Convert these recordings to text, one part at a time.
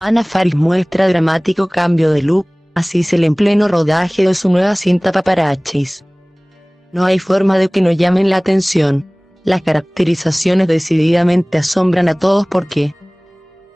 Ana Faris muestra dramático cambio de look, así se en pleno rodaje de su nueva cinta Paparachis. No hay forma de que no llamen la atención. Las caracterizaciones decididamente asombran a todos porque,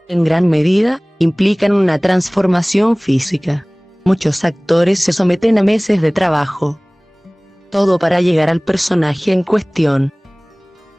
en gran medida, implican una transformación física. Muchos actores se someten a meses de trabajo. Todo para llegar al personaje en cuestión.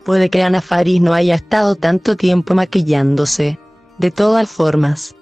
Puede que Ana Faris no haya estado tanto tiempo maquillándose, de todas formas.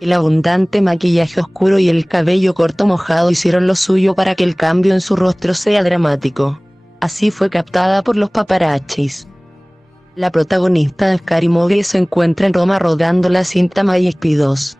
El abundante maquillaje oscuro y el cabello corto mojado hicieron lo suyo para que el cambio en su rostro sea dramático. Así fue captada por los paparachis. La protagonista de Scary se encuentra en Roma rodando la cinta Majesty 2.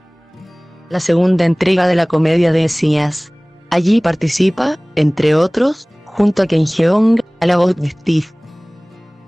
La segunda entrega de la comedia de Esias. Allí participa, entre otros, junto a Ken Jeong, a la voz de Steve.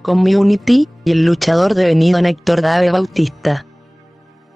Community, y el luchador devenido en Héctor Dave Bautista.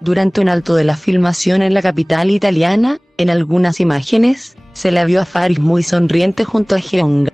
Durante un alto de la filmación en la capital italiana, en algunas imágenes, se la vio a Faris muy sonriente junto a Jeong.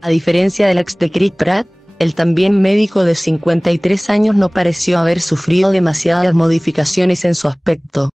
A diferencia del ex de Chris Pratt, el también médico de 53 años no pareció haber sufrido demasiadas modificaciones en su aspecto.